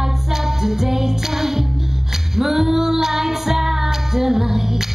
up the daytime, moon lights up the night.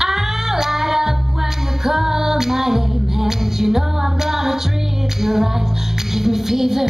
I light up when you call my name, and you know I'm gonna treat you right. You give me fever.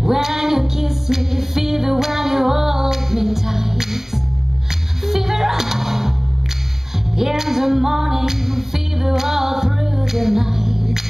When you kiss me, fever when you hold me tight. Fever in the morning, fever all through the night.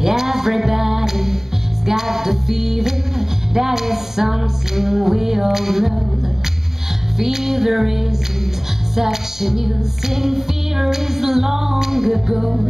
Everybody's got the fever, that is something we all know. Fever isn't such a new thing, fever is long ago.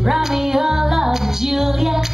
Romeo loved Juliet.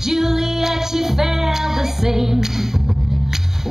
Juliet, she felt the same.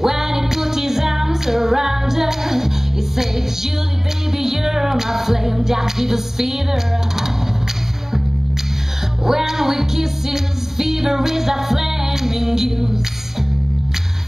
When he put his arms around her, said, Julie, baby, you're my flame. That gives fever. When we kiss, his fever is a flaming use.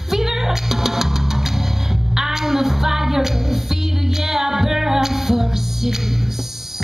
Fever, I'm a fire. Fever, yeah, I burn for Zeus.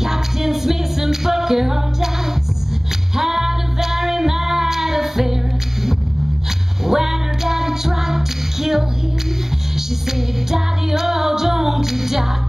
Captain Smith and Pocahontas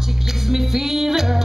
she gives me fever.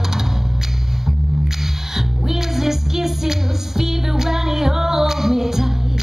With his kisses, fever when he holds me tight.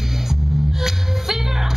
Fever,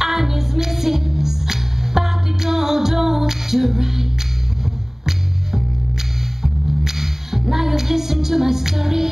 I'm his missus, Papi, no, don't you right. Now you've listened to my story.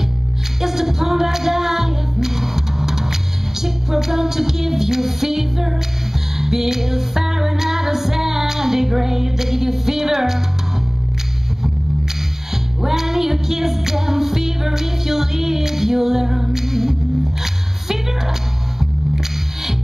It's the poem that I have made. Chick, we're going to give you fever. Bill they give you fever. When you kiss them, fever. If you leave, you learn. Fever.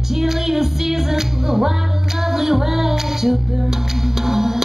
Till you season, what a lovely way to burn.